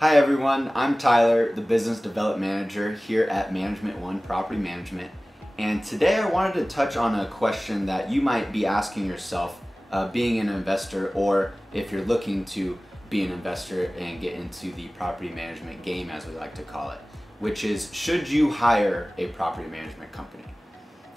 Hi everyone, I'm Tyler, the Business Development Manager here at Management One Property Management. And today I wanted to touch on a question that you might be asking yourself uh, being an investor or if you're looking to be an investor and get into the property management game as we like to call it, which is should you hire a property management company,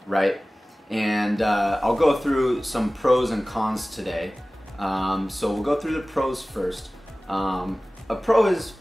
right? And uh, I'll go through some pros and cons today. Um, so we'll go through the pros first. Um, a pro is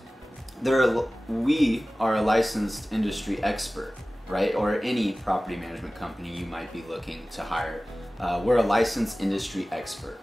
there we are a licensed industry expert, right? Or any property management company you might be looking to hire. Uh, we're a licensed industry expert,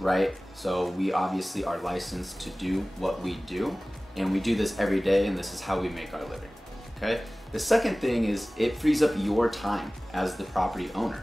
right? So we obviously are licensed to do what we do, and we do this every day, and this is how we make our living. Okay. The second thing is it frees up your time as the property owner,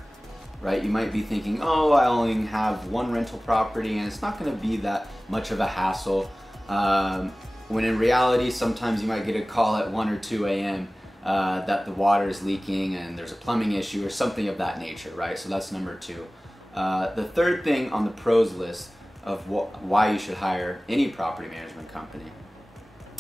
right? You might be thinking, oh, I only have one rental property, and it's not going to be that much of a hassle. Um, when in reality, sometimes you might get a call at 1 or 2 a.m. Uh, that the water is leaking and there's a plumbing issue or something of that nature, right? So that's number two. Uh, the third thing on the pros list of wh why you should hire any property management company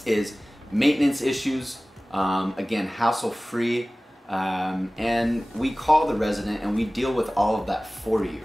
is maintenance issues. Um, again, hassle free. Um, and we call the resident and we deal with all of that for you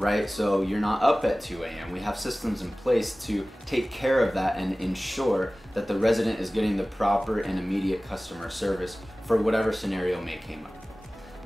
right? So you're not up at 2 a.m. We have systems in place to take care of that and ensure that the resident is getting the proper and immediate customer service for whatever scenario may come up.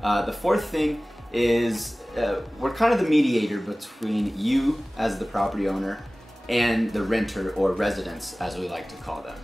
Uh, the fourth thing is uh, we're kind of the mediator between you as the property owner and the renter or residents as we like to call them,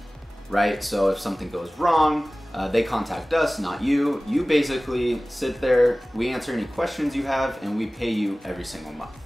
right? So if something goes wrong, uh, they contact us, not you. You basically sit there, we answer any questions you have, and we pay you every single month.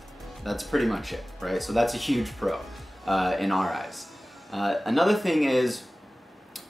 That's pretty much it, right? So that's a huge pro uh, in our eyes. Uh, another thing is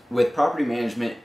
with property management,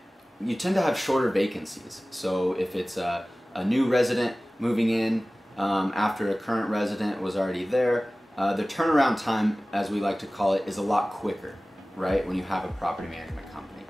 you tend to have shorter vacancies. So if it's a, a new resident moving in um, after a current resident was already there, uh, the turnaround time, as we like to call it, is a lot quicker, right? When you have a property management company.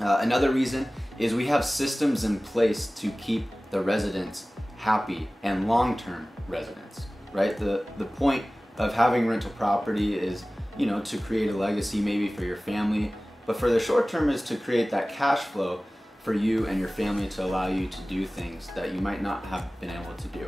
Uh, another reason is we have systems in place to keep the residents happy and long-term residents, right? The, the point of having rental property is, you know, to create a legacy maybe for your family, but for the short term is to create that cash flow for you and your family to allow you to do things that you might not have been able to do.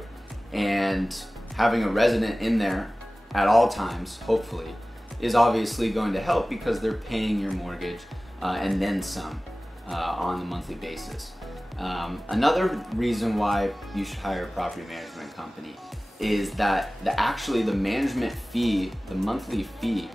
And having a resident in there at all times, hopefully, is obviously going to help because they're paying your mortgage uh, and then some uh, on a monthly basis. Um, another reason why you should hire a property management company is that the actually the management fee, the monthly fee,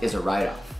is a write-off.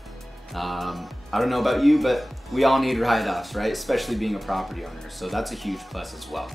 Um, I don't know about you, but we all need write-offs, right? Especially being a property owner, so that's a huge plus as well.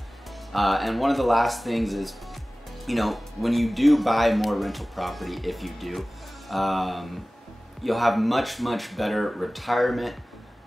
Uh, and one of the last things is, you know, when you do buy more rental property, if you do, um, you'll have much, much better retirement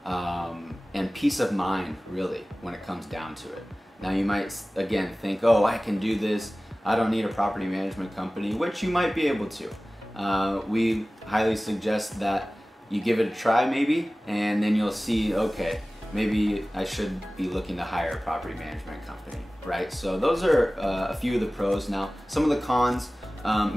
um, and peace of mind really when it comes down to it. Now you might again think, oh, I can do this. I don't need a property management company, which you might be able to. Uh, we highly suggest that you give it a try maybe, and then you'll see, okay, maybe I should be looking to hire a property management company, right? So those are uh, a few of the pros. Now, some of the cons, um,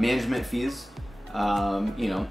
management fees, um, you know,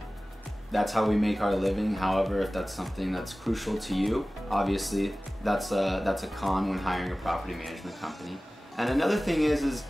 that's how we make our living. However, if that's something that's crucial to you, obviously that's a, that's a con when hiring a property management company. And another thing is, is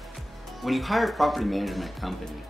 when you hire a property management company,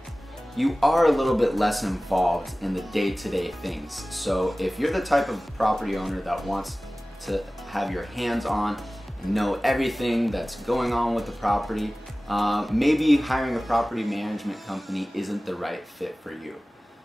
you are a little bit less involved in the day-to-day -day things. So if you're the type of property owner that wants to have your hands on and know everything that's going on with the property, uh, maybe hiring a property management company isn't the right fit for you.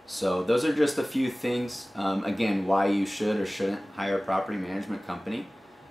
So those are just a few things, um, again, why you should or shouldn't hire a property management company.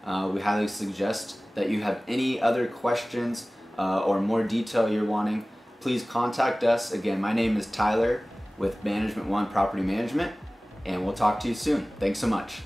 Uh, we highly suggest that you have any other questions uh, or more detail you're wanting, please contact us. Again, my name is Tyler with Management One Property Management, and we'll talk to you soon. Thanks so much.